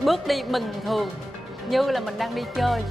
bước đi bình thường như là mình đang đi chơi.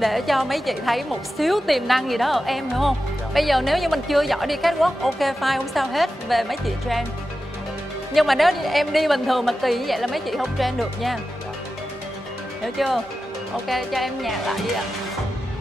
Để cho mấy chị thấy một xíu tiềm năng gì đó ở em hiểu không? Bây giờ nếu như mình chưa giỏi đi catwalk ok fine không sao hết. Về mấy chị train nhưng mà nếu em đi bình thường mà kỳ như vậy là mấy chị không train được nha. Hiểu chưa? Ok cho em nhạc lại đi ạ.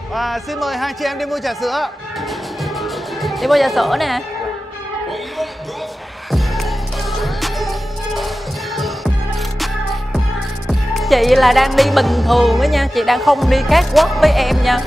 Và xin mời hai chị em đi mua trà sữa. Đi mua trà sữa nè chị là đang đi bình thường á nha. Chị đang không đi catwalk với em nha.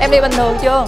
Em đi bình thường chưa?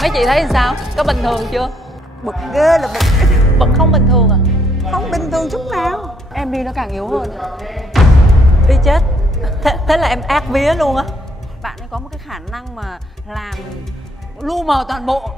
Mấy chị thấy sao? Có bình thường chưa? Bực ghê là bực. Vẫn không bình thường à? Không bình thường chút nào. Em đi nó càng yếu hơn. Đi chết. Thế, thế là em ác vía luôn á. Bạn ấy có một cái khả năng mà làm lu mờ toàn bộ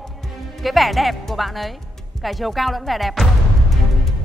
cái vẻ đẹp của bạn ấy. Cả chiều cao lẫn vẻ đẹp luôn.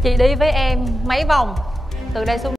Chị đi với em mấy vòng từ đây xuống